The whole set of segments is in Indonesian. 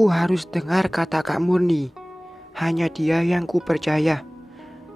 Aku harus dengar kata Kak Murni. Hanya dia yang ku percaya.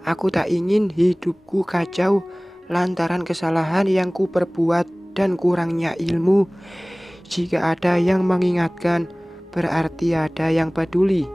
Aku tak ingin hidupku kacau lantaran kesalahan yang ku perbuat dan kurangnya ilmu. Jika ada yang mengingatkan, berarti ada yang peduli.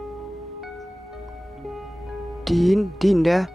Din, Dinda,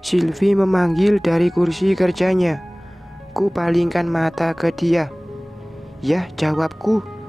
Silvi memanggil dari kursi kerjanya. Ku palingkan mata ke dia. Ya, jawabku.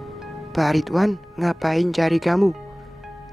Pak Ridwan, ngapain cari kamu?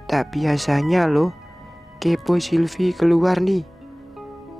Tak biasanya loh, kepo Silvi keluar nih.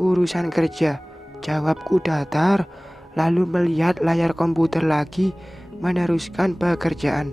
Urusan kerja, jawabku datar, lalu melihat layar komputer lagi, meneruskan pekerjaan.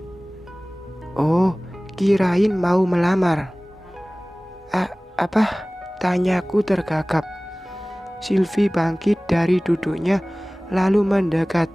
Oh, kirain mau melamar. A apa? Tanyaku tergagap. Silvi bangkit dari duduknya, lalu mendekat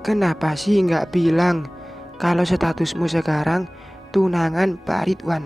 Kenapa sih nggak bilang kalau statusmu sekarang tunangan Pak Ridwan?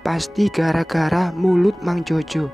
Pasti gara-gara mulut Mang Jojo.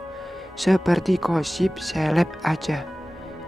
Seperti gosip seleb aja.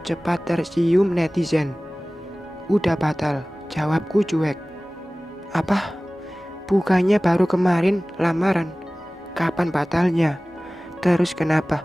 Cepat tersium netizen. Udah batal, jawabku cuek. Apa? Bukannya baru kemarin lamaran? Kapan batalnya? Terus kenapa?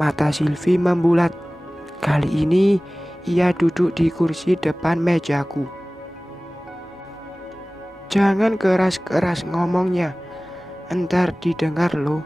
Mata Silvi membulat. Kali ini ia duduk di kursi depan mejaku. Jangan keras-keras ngomongnya, entar didengar lo.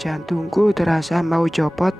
Jantungku terasa mau copot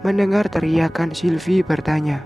mendengar teriakan Silvi bertanya.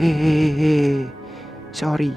Hehehe, sorry,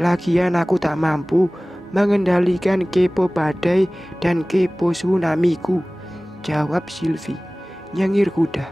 lagian aku tak mampu mengendalikan kepo badai dan kepo tsunamiku. Jawab Silvi, nyengir kuda.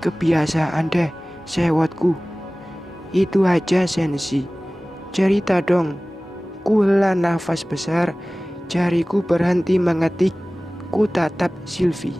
Kebiasaan deh, sewotku. Itu aja sensi. Cerita dong. Kula nafas besar, jariku berhenti mengetik. Ku tatap Silvi.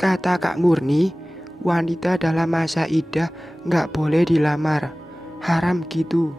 Kata Kak Murni, wanita dalam masa idah nggak boleh dilamar. Haram gitu.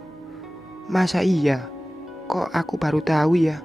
Masa iya? Kok aku baru tahu ya?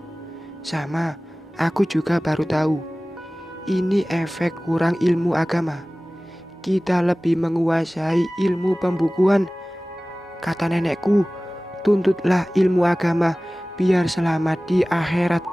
Sama, aku juga baru tahu. Ini efek kurang ilmu agama kita lebih menguasai ilmu pembukuan. Kata nenekku, tuntutlah ilmu agama biar selamat di akhirat.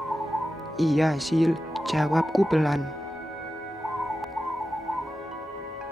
Iya, Sil, jawabku pelan.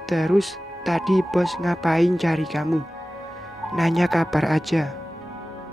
Terus tadi bos ngapain cari kamu? Nanya kabar aja.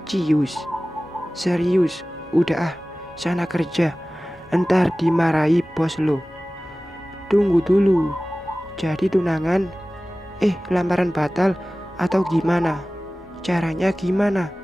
Cius. Serius, udah ah, sana kerja. Entar dimarahi bos lo. Tunggu dulu, jadi tunangan, eh lamaran batal atau gimana? Caranya gimana?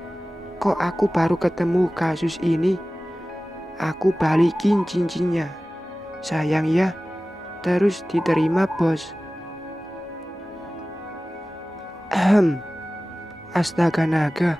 Kok aku baru ketemu kasus ini? Aku balikin cincinnya. Sayang ya, terus diterima bos. Ahem. Astaga naga,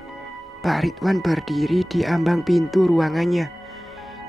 Pak Ridwan berdiri di ambang pintu ruangannya.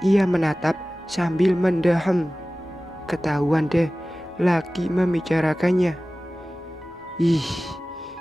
Ia menatap sambil mendehem. Ketahuan deh lagi membicarakannya. Ih,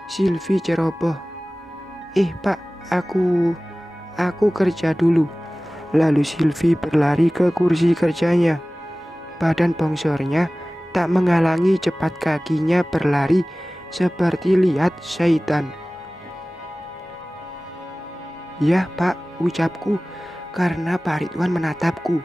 Silvi ceroboh. Eh pak, aku, aku kerja dulu. Lalu Silvi berlari ke kursi kerjanya. Badan bongsornya tak menghalangi cepat kakinya berlari seperti lihat syaitan. Ya pak, ucapku karena Pak Ridwan menatapku.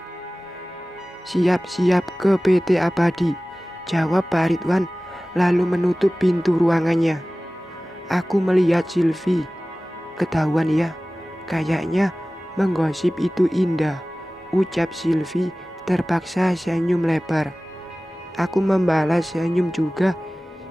Siap-siap ke PT Abadi. Jawab Pak Ridwan lalu menutup pintu ruangannya. Aku melihat Silvi. Ketahuan ya, kayaknya menggosip itu indah. Ucap Silvi terpaksa senyum lebar. Aku membalas senyum juga.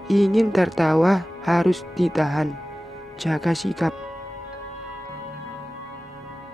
Ingin tertawa harus ditahan. Jaga sikap.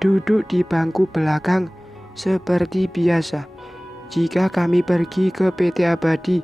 Duduk di bangku belakang seperti biasa jika kami pergi ke PT Abadi,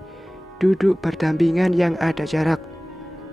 duduk berdampingan yang ada jarak.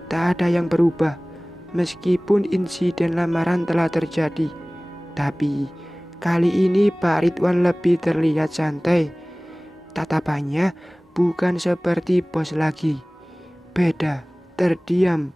Tak ada yang berubah, meskipun insiden lamaran telah terjadi. Tapi kali ini Pak Ridwan lebih terlihat santai. Tatapannya bukan seperti bos lagi. Beda, terdiam.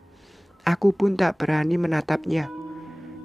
Aku pun tak berani menatapnya.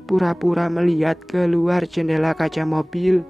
Pura-pura melihat keluar jendela kaca mobil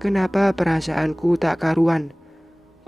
Kenapa perasaanku tak karuan?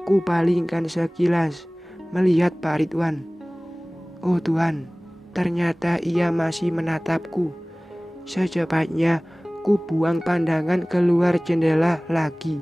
Ku palingkan sekilas melihat Pak Ridwan. Oh Tuhan, ternyata ia masih menatapku. Secepatnya ku buang pandangan keluar jendela lagi.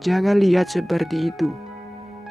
Jangan lihat seperti itu.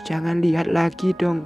Jangan lihat lagi dong.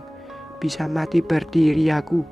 Bisa mati berdiri aku.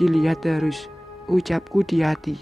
Dilihat terus. Ucapku di hati.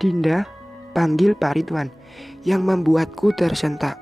Dinda, panggil Pak Ridwan yang membuatku tersentak.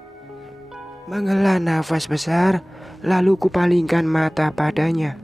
Menghela nafas besar, lalu kupalingkan mata padanya.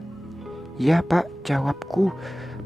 Ya pak, jawabku,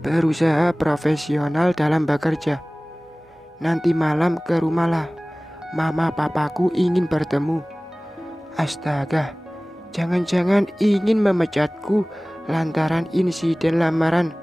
berusaha profesional dalam bekerja. Nanti malam ke rumahlah, mama papaku ingin bertemu. Astaga, jangan-jangan ingin memecatku lantaran insiden lamaran.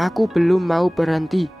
Aku belum mau berhenti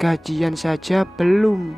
Gajian saja belum.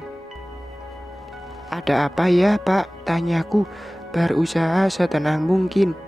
Ada apa ya pak? Tanyaku berusaha setenang mungkin.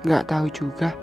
Gak tahu juga.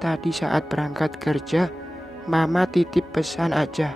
Tadi saat berangkat kerja, mama titip pesan aja.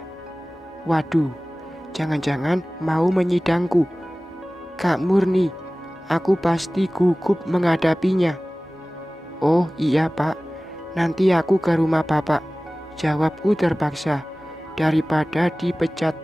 Waduh, jangan-jangan mau menyidangku. Kak Murni, aku pasti gugup menghadapinya. Oh iya pak, nanti aku ke rumah bapak. Jawabku terpaksa daripada dipecat.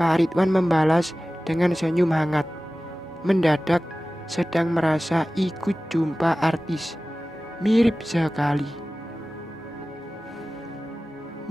Pak Ridwan membalas dengan senyum hangat. Mendadak sedang merasa ikut jumpa artis. Mirip sekali.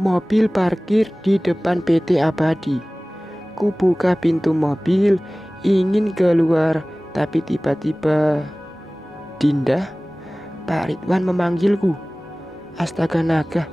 Mobil parkir di depan PT Abadi. Ku buka pintu mobil, ingin keluar, tapi tiba-tiba Dinda, Pak Ridwan memanggilku. Astaga naga,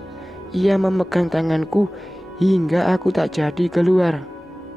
ia memegang tanganku hingga aku tak jadi keluar.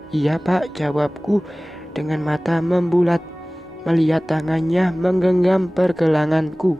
Iya pak, jawabku dengan mata membulat melihat tangannya menggenggam pergelanganku.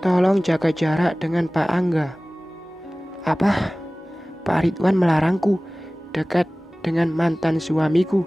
Tolong jaga jarak dengan Pak Angga. Apa? Pak Ridwan melarangku dekat dengan mantan suamiku.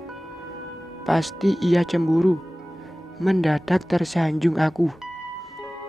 Pasti ia cemburu. Mendadak tersanjung aku.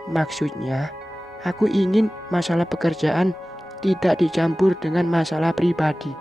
Maksudnya, aku ingin masalah pekerjaan tidak dicampur dengan masalah pribadi.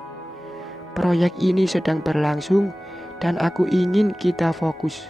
Proyek ini sedang berlangsung dan aku ingin kita fokus.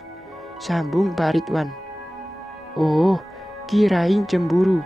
Sambung Pak Ridwan. Oh, kirain cemburu.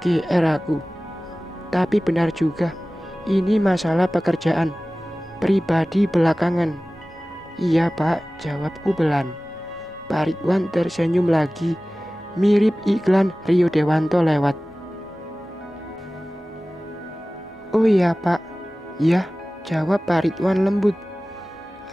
GR aku. Tapi benar juga, ini masalah pekerjaan. Pribadi belakangan. Iya pak, jawabku belan. Pak Ridwan tersenyum lagi, mirip iklan Rio Dewanto lewat. Oh iya pak, ya jawab Pak Ridwan lembut.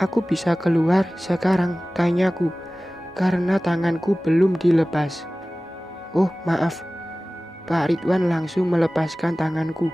Aku bisa keluar sekarang, tanyaku, karena tanganku belum dilepas. Oh maaf, Pak Ridwan langsung melepaskan tanganku.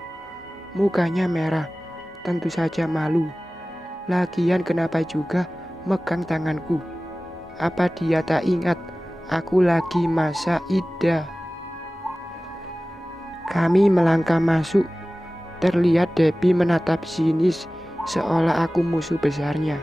Mukanya merah, tentu saja malu. Lagian kenapa juga megang tanganku? Apa dia tak ingat aku lagi masa ida? Kami melangkah masuk Terlihat Debbie menatap sinis seolah aku musuh besarnya.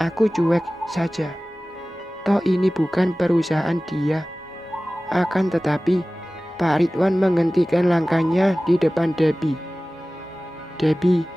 Aku cuek saja. Toh ini bukan perusahaan dia. Akan tetapi, Pak Ridwan menghentikan langkahnya di depan Debbie. Debbie,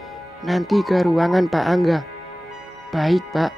nanti ke ruangan Pak Angga. Baik, Pak,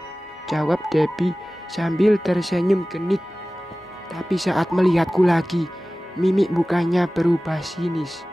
jawab Debbie sambil tersenyum genit. Tapi saat melihatku lagi, mimik mukanya berubah sinis.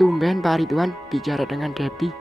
Tumben Pak Ridwan bicara dengan Debbie.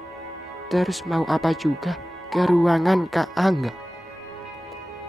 Terus mau apa juga ke ruangan Kak Angga?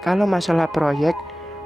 Kalau masalah proyek,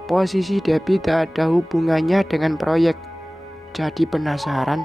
posisi Debbie tak ada hubungannya dengan proyek. Jadi penasaran.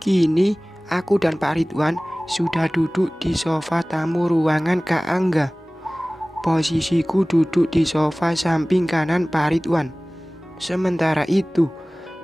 Kini aku dan Pak Ridwan sudah duduk di sofa tamu ruangan Kak Angga. Posisiku duduk di sofa samping kanan Pak Ridwan. Sementara itu,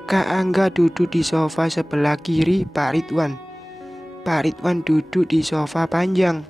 Kak Angga duduk di sofa sebelah kiri Pak Ridwan. Pak Ridwan duduk di sofa panjang.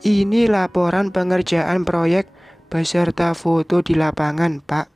Ini laporan pengerjaan proyek beserta foto di lapangan, Pak.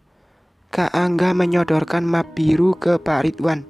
Kak Angga menyodorkan map biru ke Pak Ridwan.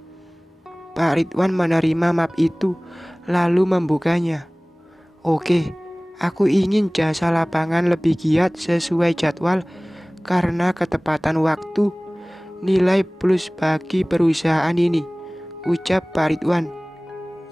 Pak Ridwan menerima map itu, lalu membukanya. Oke, aku ingin jasa lapangan lebih giat sesuai jadwal karena ketepatan waktu nilai plus bagi perusahaan ini. Ucap Pak Ridwan.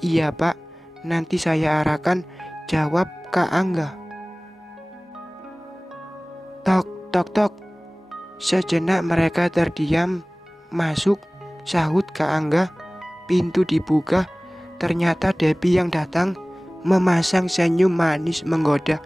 Iya pak, nanti saya arahkan, jawab Kak Angga. Tok, tok, tok. Sejenak mereka terdiam, masuk, sahut Kak Angga, pintu dibuka, ternyata Debbie yang datang memasang senyum manis menggoda.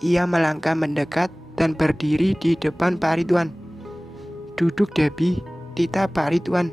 Ia melangkah mendekat dan berdiri di depan Pak Ridwan. Duduk Debbie, Tita Pak Ridwan.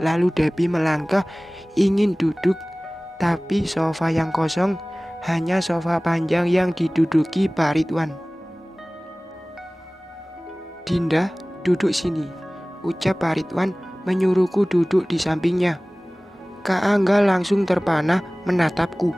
Lalu Debbie melangkah ingin duduk, tapi sofa yang kosong hanya sofa panjang yang diduduki Pak Ridwan. Dinda, duduk sini, ucap Pak Ridwan menyuruhku duduk di sampingnya. Kak Angga langsung terpana menatapku.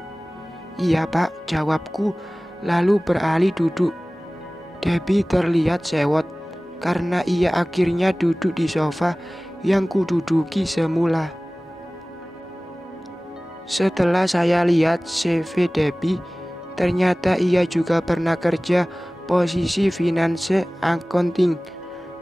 Iya pak, jawabku, lalu beralih duduk. Debbie terlihat sewot karena ia akhirnya duduk di sofa yang kududuki semula. Setelah saya lihat CV Debbie, ternyata ia juga pernah kerja posisi finance accounting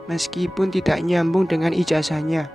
meskipun tidak nyambung dengan ijazahnya.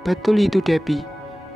Betul itu Debbie?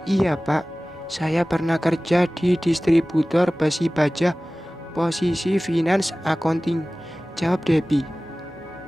Iya pak, saya pernah kerja di distributor besi baja posisi finance accounting. Jawab Debbie.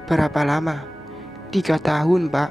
Berapa lama? Tiga tahun pak.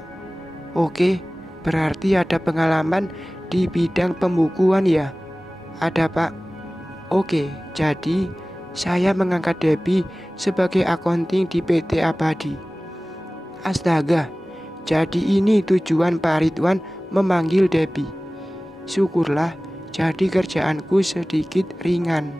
Oke, berarti ada pengalaman di bidang pembukuan ya? Ada pak. Oke, jadi saya mengangkat Debbie sebagai akunting di PT Abadi. Astaga, jadi ini tujuan Pak Ridwan memanggil Debbie. Syukurlah, jadi kerjaanku sedikit ringan.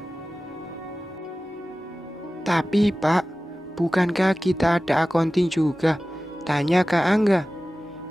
Tapi Pak, bukankah kita ada akunting juga? Tanya Kak Angga.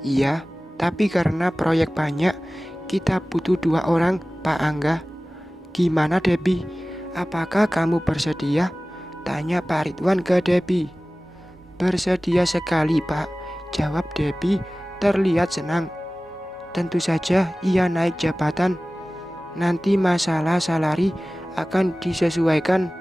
Iya, tapi karena proyek banyak, kita butuh dua orang, Pak Angga. Gimana Debbie? Apakah kamu bersedia? Tanya Pak Ridwan ke Debbie. Bersedia sekali Pak, jawab Debbie terlihat senang. Tentu saja ia naik jabatan. Nanti masalah salari akan disesuaikan.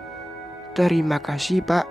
Terima kasih Pak,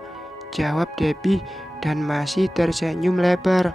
jawab Debbie dan masih tersenyum lebar.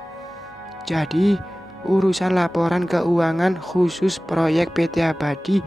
Jadi, urusan laporan keuangan khusus proyek PT Abadi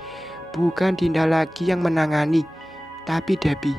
bukan Dinda lagi yang menangani, tapi Debbie.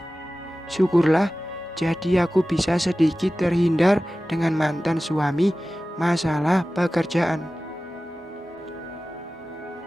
Syukurlah, jadi aku bisa sedikit terhindar dengan mantan suami masalah pekerjaan.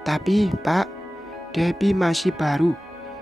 Tapi, Pak, Debbie masih baru,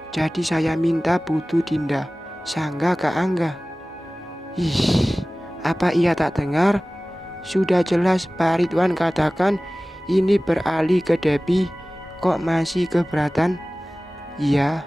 jadi saya minta butuh Dinda, sangga Kak Angga. Ih, apa ia tak dengar? Sudah jelas Pak Ridwan katakan ini beralih ke Debbie, kok masih keberatan? Iya,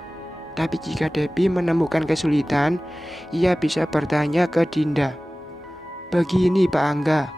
tapi jika Debbie menemukan kesulitan, ia bisa bertanya ke Dinda. Begini Pak Angga,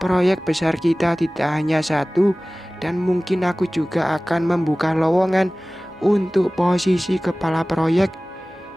proyek besar kita tidak hanya satu dan mungkin aku juga akan membuka lowongan untuk posisi kepala proyek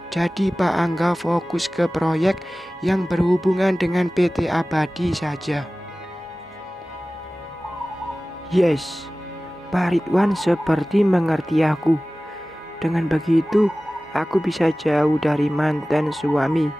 jadi Pak Angga fokus ke proyek yang berhubungan dengan PT Abadi saja. Yes, Pak Ridwan seperti mengerti aku. Dengan begitu, aku bisa jauh dari mantan suami.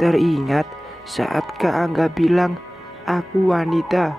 Teringat saat Kak Angga bilang, aku wanita.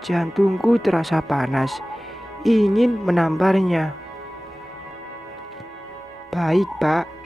Jantungku terasa panas, ingin menamparnya. Baik, Pak.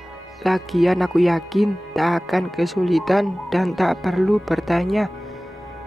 Lagian aku yakin tak akan kesulitan dan tak perlu bertanya.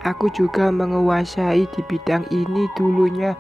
Aku juga menguasai di bidang ini dulunya,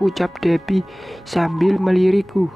ucap Debbie sambil meliriku.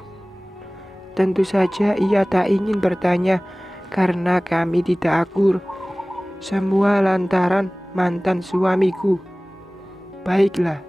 Tentu saja ia tak ingin bertanya karena kami tidak akur. Semua lantaran mantan suamiku. Baiklah,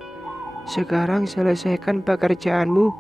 sekarang selesaikan pekerjaanmu.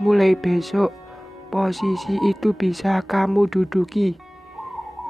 Mulai besok Posisi itu bisa kamu duduki.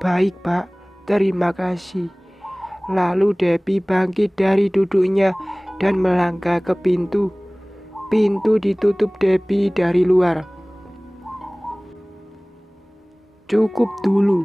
Baik, Pak. Terima kasih. Lalu Debbie bangkit dari duduknya dan melangkah ke pintu. Pintu ditutup Debbie dari luar. Cukup dulu.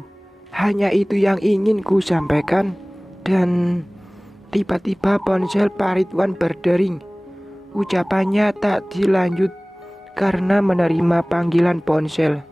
Hanya itu yang ingin ku sampaikan. Dan tiba-tiba ponsel Paritwan berdering. Ucapannya tak dilanjut karena menerima panggilan ponsel.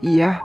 Iya,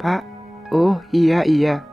Pak. Oh, iya, iya.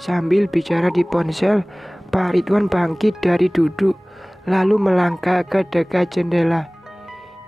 Sambil bicara di ponsel, Pak Ridwan bangkit dari duduk, lalu melangkah ke dekat jendela.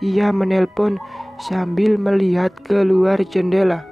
Ia menelpon sambil melihat keluar jendela.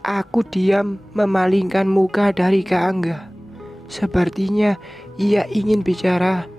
Aku diam memalingkan muka dari Kak Angga. Sepertinya ia ingin bicara.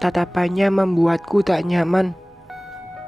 Tatapannya membuatku tak nyaman.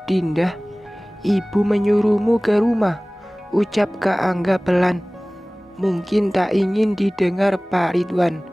Dinda, ibu menyuruhmu ke rumah. Ucap Kak Angga pelan. Mungkin tak ingin didengar Pak Ridwan.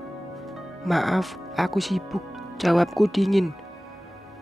Maaf, aku sibuk. Jawabku dingin.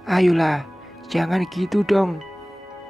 Ayolah, jangan gitu dong.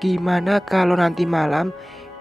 Gimana kalau nanti malam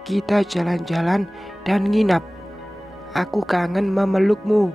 kita jalan-jalan dan nginap. Aku kangen memelukmu.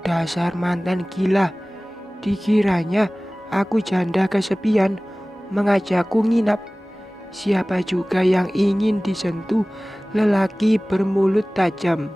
Dasar mantan gila. Dikiranya aku janda kesepian mengajakku nginap. Siapa juga yang ingin disentuh lelaki bermulut tajam.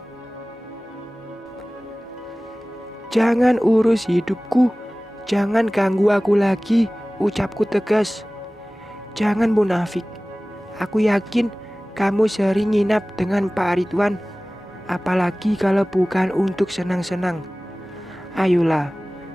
Jangan urus hidupku, jangan ganggu aku lagi, ucapku tegas. Jangan munafik. Aku yakin kamu sering nginap dengan Pak Ridwan, apalagi kalau bukan untuk senang-senang. Ayolah,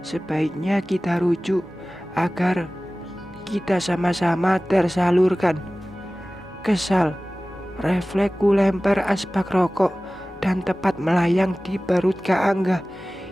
sebaiknya kita rujuk agar kita sama-sama tersalurkan. Kesal, refleksku lempar asbak rokok dan tepat melayang di perut Kak Angga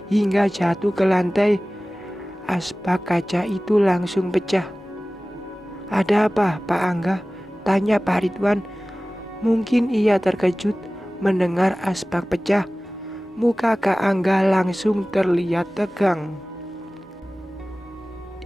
hingga jatuh ke lantai. Asbak kaca itu langsung pecah. Ada apa, Pak Angga? Tanya Pak Ridwan Mungkin ia terkejut mendengar asbak pecah. Muka Kak Angga langsung terlihat tegang.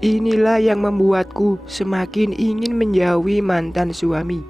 Inilah yang membuatku semakin ingin menjauhi mantan suami.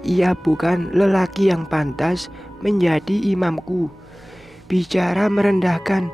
Ia bukan lelaki yang pantas menjadi imamku. Bicara merendahkan,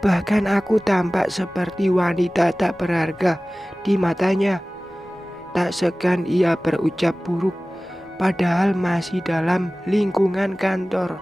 bahkan aku tampak seperti wanita tak berharga di matanya. Tak segan ia berucap buruk padahal masih dalam lingkungan kantor.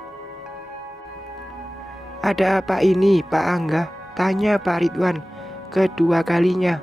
Ada apa ini, Pak Angga? Tanya Pak Ridwan kedua kalinya.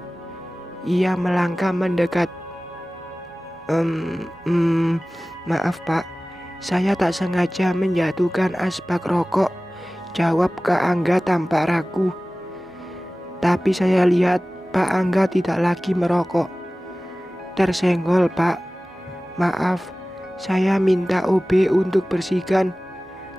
Ia melangkah mendekat. Ehm, um, maaf Pak, saya tak sengaja menjatuhkan asbak rokok. Jawab Kak Angga tanpa ragu. Tapi saya lihat Pak Angga tidak lagi merokok. Tersenggol Pak. Maaf, saya minta OB untuk bersihkan.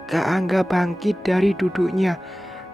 Kak Angga bangkit dari duduknya,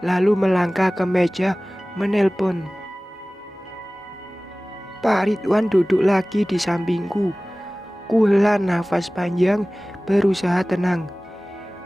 lalu melangkah ke meja menelpon. Pak Ridwan duduk lagi di sampingku. Kula nafas panjang, berusaha tenang.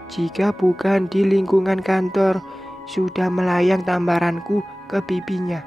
Jika bukan di lingkungan kantor, sudah melayang tambaranku ke pipinya.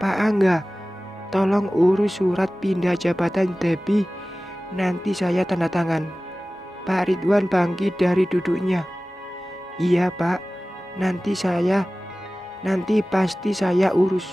Pak Angga, tolong urus surat pindah jabatan Debbie Nanti saya tanda tangan. Pak Ridwan bangkit dari duduknya. Iya pak, nanti saya, nanti pasti saya urus.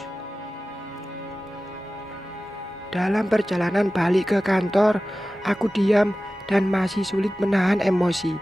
Dalam perjalanan balik ke kantor, aku diam dan masih sulit menahan emosi.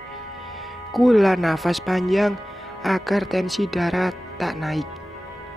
Kula nafas panjang agar tensi darah tak naik.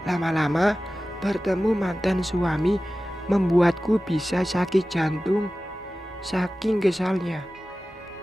Lama-lama bertemu mantan suami membuatku bisa sakit jantung Saking kesalnya,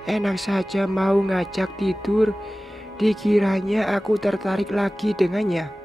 enak saja mau ngajak tidur, dikiranya aku tertarik lagi dengannya.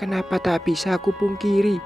Kenapa tak bisa aku pungkiri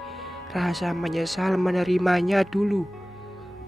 rasa menyesal menerimanya dulu?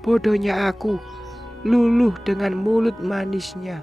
Bodohnya aku, luluh dengan mulut manisnya.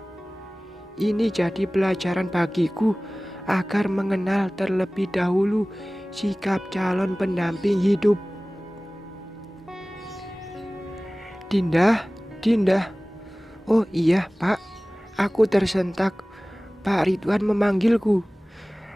Ini jadi pelajaran bagiku agar mengenal terlebih dahulu sikap calon pendamping hidup. Dinda, Dinda. Oh iya, Pak. Aku tersentak. Pak Ridwan memanggilku.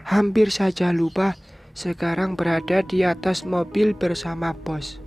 Hampir saja lupa sekarang berada di atas mobil bersama bos.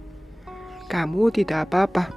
Kamu tidak apa-apa.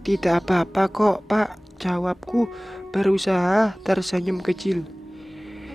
Tidak apa-apa kok, Pak. Jawabku berusaha tersenyum kecil.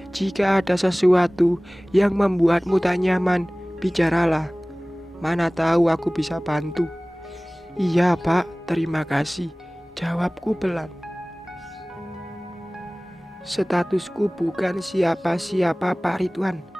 Jika ada sesuatu yang membuatmu tak nyaman, bicaralah. Mana tahu aku bisa bantu. Iya, Pak, terima kasih. Jawabku pelan. Statusku bukan siapa-siapa Pak Ridwan.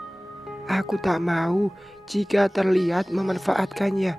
Aku tak mau jika terlihat memanfaatkannya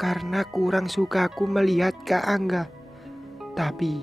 karena kurang sukaku melihat Kak Angga. Tapi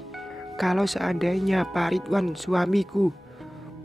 kalau seandainya Pak Ridwan suamiku,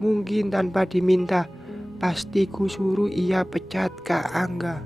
mungkin tanpa diminta, pasti ku suruh ia pecat Kak Angga.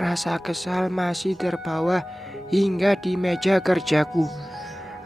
Rasa kesal masih terbawa hingga di meja kerjaku.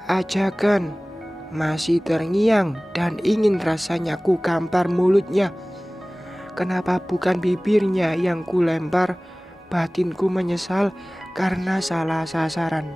Ajakan masih terngiang dan ingin rasanya ku kampar mulutnya. Kenapa bukan bibirnya yang ku lempar? Batinku menyesal karena salah sasaran.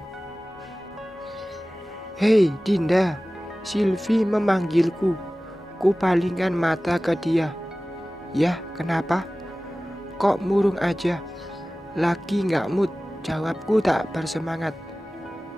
Hei Dinda, Silvi memanggilku. Ku palingkan mata ke dia. Ya, kenapa? Kok murung aja? Lagi nggak mood, jawabku tak bersemangat.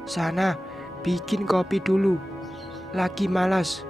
Sana, bikin kopi dulu. Lagi malas.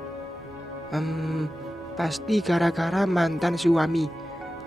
Hmm, pasti gara-gara mantan suami.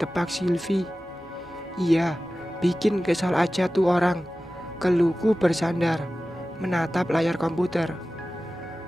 Tebak Silvi. Iya, bikin kesal aja tuh orang. Keluhku bersandar, menatap layar komputer.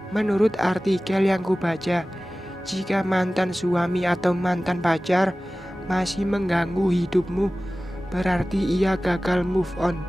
Menurut artikel yang kubaca, jika mantan suami atau mantan pacar masih mengganggu hidupmu, berarti ia gagal move on.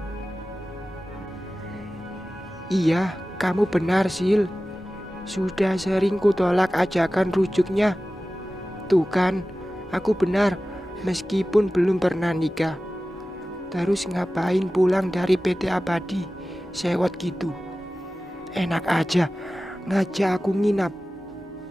Iya, kamu benar, Sil. Sudah sering kutolak ajakan rujuknya. Tuh kan, aku benar, meskipun belum pernah nikah. Terus ngapain pulang dari PT Abadi, sewot gitu. Enak aja, ngajak aku nginap.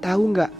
Tahu nggak?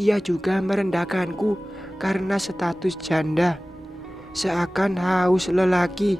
Ia juga merendahkanku karena status janda. Seakan haus lelaki,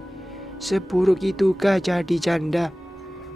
seburuk itukah jadi janda?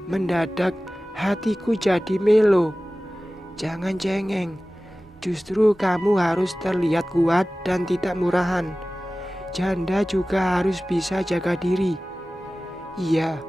Mendadak hatiku jadi melo. Jangan cengeng, justru kamu harus terlihat kuat dan tidak murahan. Janda juga harus bisa jaga diri. Iya,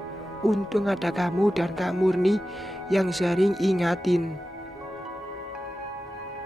untung ada kamu dan Kak Murni yang sering ingatin.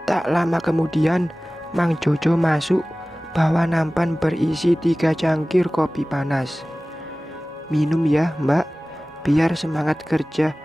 Tak lama kemudian, Mang Jojo masuk bawa nampan berisi tiga cangkir kopi panas. Minum ya mbak, biar semangat kerja,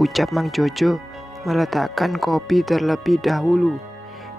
ucap Mang Jojo meletakkan kopi terlebih dahulu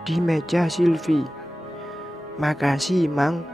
di meja Silvi. Makasih Mang,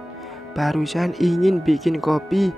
barusan ingin bikin kopi.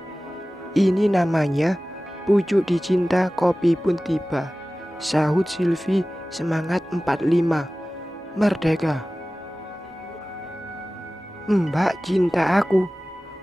Ini namanya pucuk dicinta kopi pun tiba. Sahut Silvi semangat 45. Merdeka. Mbak cinta aku.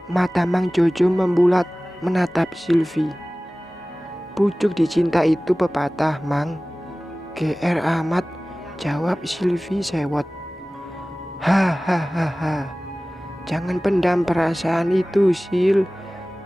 Mata Mang Jojo membulat menatap Silvi. Pucuk dicinta itu pepatah, Mang. GR amat, jawab Silvi sewot. Hahaha. Jangan pendam perasaan itu, Sil.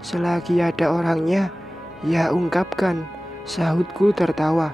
Selagi ada orangnya, ya ungkapkan. Sahutku tertawa.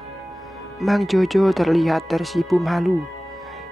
Mang Jojo terlihat tersipu malu.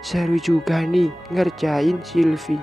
Seru juga nih ngerjain Silvi.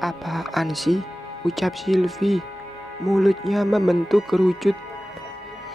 Apaan sih? Ucap Silvi. Mulutnya membentuk kerucut.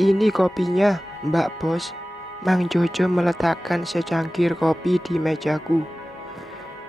Ini kopinya, Mbak Bos. Mang Jojo meletakkan secangkir kopi di mejaku.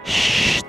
Shh,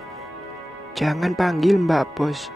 jangan panggil Mbak Bos.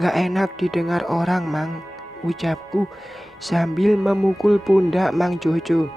Nggak enak didengar orang, Mang. Ucapku sambil memukul pundak Mang Jojo.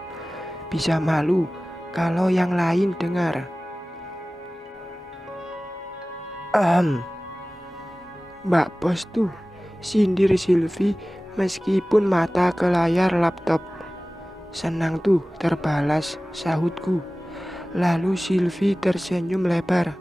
Bisa malu kalau yang lain dengar. Um, Mbak Bos tuh sindir Silvi meskipun mata ke layar laptop. Senang tuh terbalas sahutku. Lalu Silvi tersenyum lebar.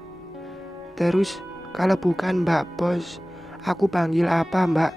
Terus kalau bukan Mbak Bos, aku panggil apa Mbak?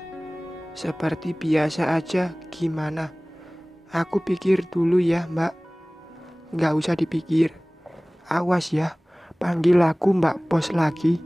Seperti biasa aja gimana? Aku pikir dulu ya Mbak. Gak usah dipikir. Awas ya, panggil aku Mbak Bos lagi.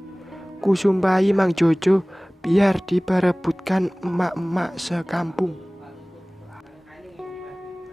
Kusumpahi Mang Jojo biar diperebutkan emak-emak sekampung.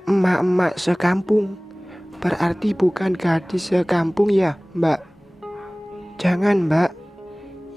Emak-emak sekampung berarti bukan gadis sekampung ya, Mbak? Jangan, Mbak.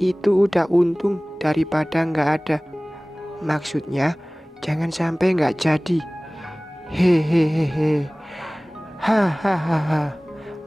Itu udah untung daripada nggak ada. Maksudnya, jangan sampai nggak jadi. Hehehehe. Hahaha.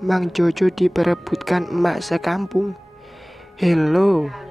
Mang Jojo diperebutkan emak sekampung. Hello.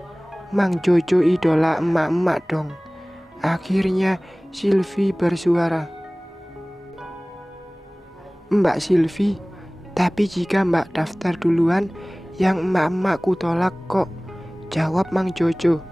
Mang Jojo idola emak-emak dong. Akhirnya Silvi bersuara. Mbak Silvi, tapi jika Mbak daftar duluan, yang emak-emak ku tolak kok. Jawab Mang Jojo.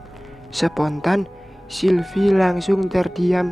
Spontan, Silvi langsung terdiam.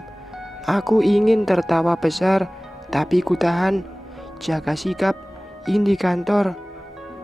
Aku ingin tertawa besar, tapi ku tahan. Jaga sikap, ini kantor.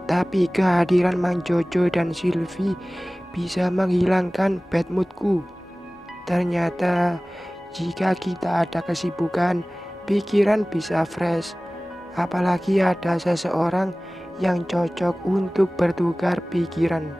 Tapi kehadiran Mang Jojo dan Silvi bisa menghilangkan bad moodku. Ternyata jika kita ada kesibukan, pikiran bisa fresh. Apalagi ada seseorang yang cocok untuk bertukar pikiran.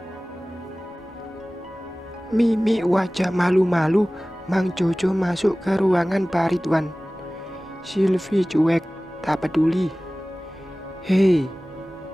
Mimi wajah malu-malu, Mang Jojo masuk ke ruangan Pak Ridwan. Silvi cuek, tak peduli. Hei,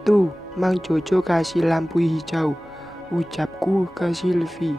tuh Mang Jojo kasih lampu hijau, ucapku ke Silvi.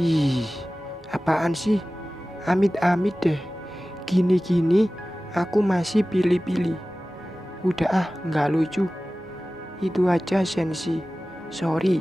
Ih, apaan sih? Amit-amit deh. Gini-gini aku masih pilih-pilih. Udah ah, nggak lucu. Itu aja sensi. Sorry.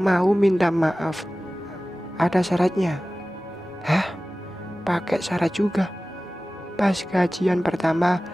Mau minta maaf. Ada syaratnya. Hah? Pakai syarat juga. Pas gajian pertama,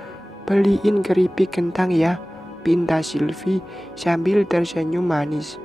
beliin keripik kentang ya. Pinta Silvi sambil tersenyum manis.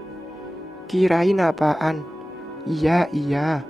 Kirain apaan? Iya, iya.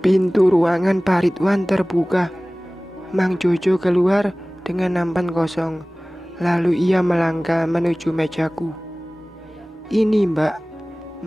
Pintu ruangan Pak terbuka. Mang Jojo keluar dengan nampan kosong. Lalu ia melangkah menuju mejaku. Ini mbak,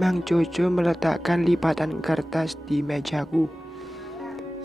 Mang Jojo meletakkan lipatan kertas di mejaku.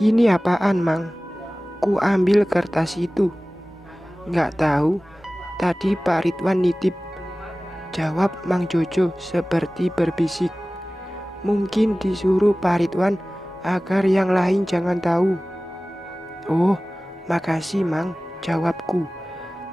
Ini apaan, Mang? Ku ambil kertas itu. Nggak tahu, tadi Pak Ridwan nitip. Jawab Mang Jojo seperti berbisik. Mungkin disuruh Pak Ridwan agar yang lain jangan tahu. Oh, makasih Mang, jawabku.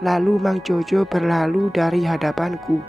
Lalu Mang Jojo berlalu dari hadapanku.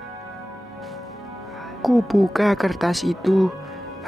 Ku buka kertas itu,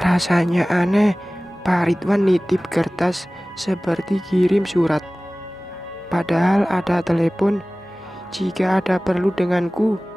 rasanya aneh. Pak Ridwan nitip kertas seperti kirim surat. Padahal ada telepon. Jika ada perlu denganku,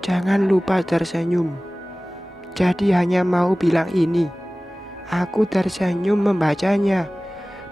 jangan lupa tersenyum. Jadi hanya mau bilang ini. Aku tersenyum membacanya,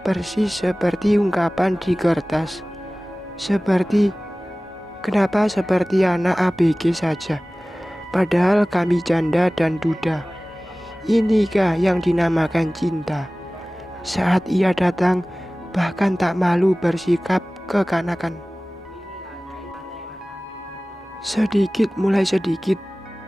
persis seperti ungkapan di kertas. Seperti, kenapa seperti anak ABG saja, padahal kami janda dan duda. Inikah yang dinamakan cinta? Saat ia datang, bahkan tak malu bersikap kekanakan. Sedikit mulai sedikit,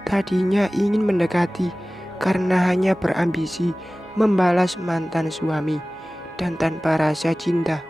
tadinya ingin mendekati karena hanya berambisi membalas mantan suami dan tanpa rasa cinta.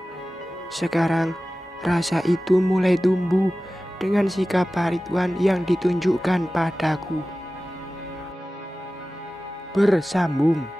Sekarang rasa itu mulai tumbuh dengan sikap Ridwan yang ditunjukkan padaku. Bersambung